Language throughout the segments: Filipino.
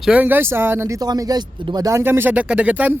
So yun guys, ah, nandito kami guys. Dumadaan kami sa dag- kadagatan.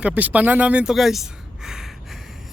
Kapispanan namin to guys.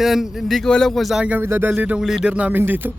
Yan, hindi ko alam kung saan kami dadali ng leader namin dito.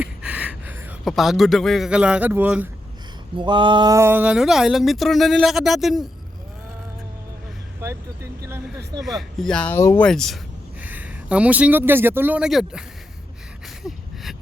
Papagod ako yung kakalakad. Mukhang, mukhang ano na, ilang metro na nilakad natin. 5 to 10 kilometers na ba? Yeah, words. Ang mong singot guys, gatulo na gyud.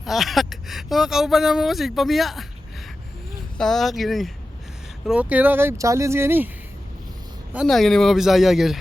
Ak, mga kauban na mo sig pamiya. Ah, kini. Pero okay ra kay challenge gani. Ana gani mga Bisaya gyud.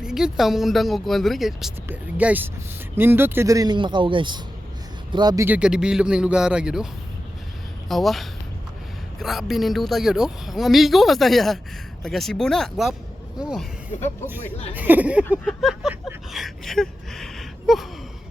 Di gyud ta mo undang og kuan diri guys. Nindot kay diri ning Macau guys. Grabe gyud ka develop ning lugar gyud oh. Awa. Grabe ninduta gyud oh. Ang amigo basta ya. Taga Cebu na, guwap. Oh.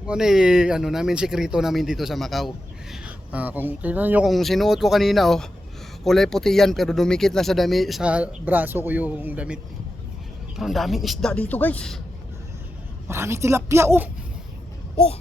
Ano eh, ano namin sekreto namin dito sa Macau. Ah, kung tingnan niyo kung sinuot ko kanina oh, kulay puti yan pero dumikit na sa dami sa braso ko yung damit. Pero ang daming isda dito, guys. Maraming tilapia oh. Oh.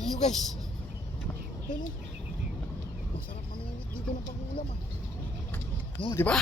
Iyo guys. Oh. Masarap mamingwit dito ng pag-ulam ah. Oh, di ba?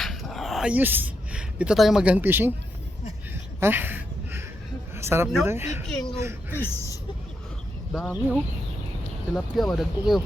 Ayos. Dito tayo mag fishing. ha? Sarap No dito. eh. picking of fish. Dami oh. Tilapia, madag ko kayo.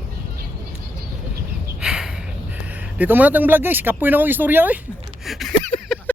Dito muna tayong vlog guys. Kapoy na akong istorya eh.